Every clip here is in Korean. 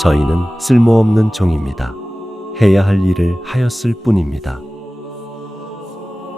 저희는 쓸모없는 종입니다. 해야 할 일을 하였을 뿐입니다.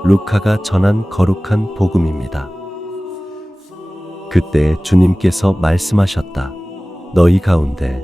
루카가 전한 거룩한 복음입니다. 그때 주님께서 말씀하셨다. 너희 가운데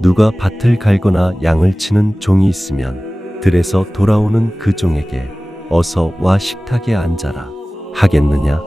누가 밭을 갈거나 양을 치는 종이 있으면 들에서 돌아오는 그 종에게 어서 와 식탁에 앉아라 하겠느냐?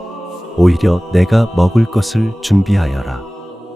오히려 내가 먹을 것을 준비하여라.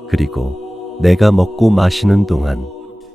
그리고 내가 먹고 마시는 동안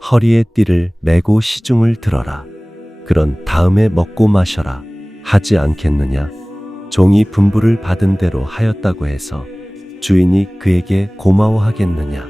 허리에 띠를 메고 시중을 들어라. 그런 다음에 먹고 마셔라. 하지 않겠느냐? 종이 분부를 받은 대로 하였다고 해서 주인이 그에게 고마워하겠느냐?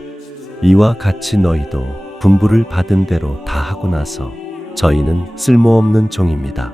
이와 같이 너희도 분부를 받은 대로 다 하고 나서 저희는 쓸모없는 종입니다.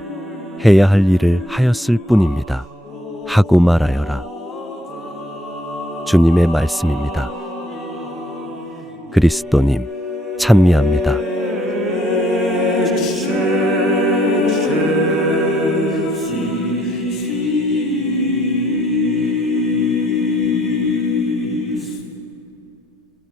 해야 할 일을 하였을 뿐입니다. 하고 말하여라. 주님의 말씀입니다. 그리스도님, 찬미합니다.